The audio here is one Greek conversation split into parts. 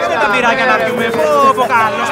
Φέρε τα μπυράκια να πιούμε. Πω, καλός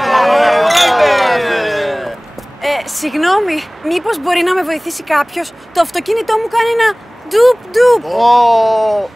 Ε, συγγνώμη, μήπως μπορεί να με βοηθήσει κάποιος; Το αυτοκίνητό μου κάνει ένα ντουπ ντουπ. Ω,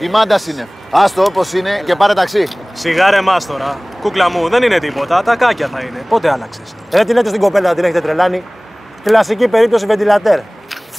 η μάντα είναι. Άστο όπως είναι και πάρε ταξί. Σιγάρε μας τώρα. Κούκλα μου, δεν είναι τίποτα. Τα κάκια θα είναι. Πότε άλλαξες; Ρε τι λέτε στην κοπέλα, την έχετε τρελάνει; Κλασική περίπτωση βεντιλατέρ.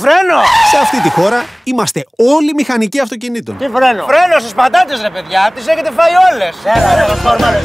Φρένο! Σε αυτή τη χώρα είμαστε όλοι μηχανικοί αυτοκινήτων. Τι φρένο. Φρένο στις πατάτες ρε παιδιά, τις έχετε φάει όλες. Έλα ρε, φορμάλες.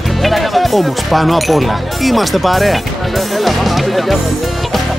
Όμως πάνω απ' όλα είμαστε παρέα.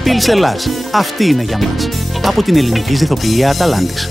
Πιλς Ελλάς. Αυτή είναι για μας. Από την ελληνική ζηθοποιία Αταλάντης.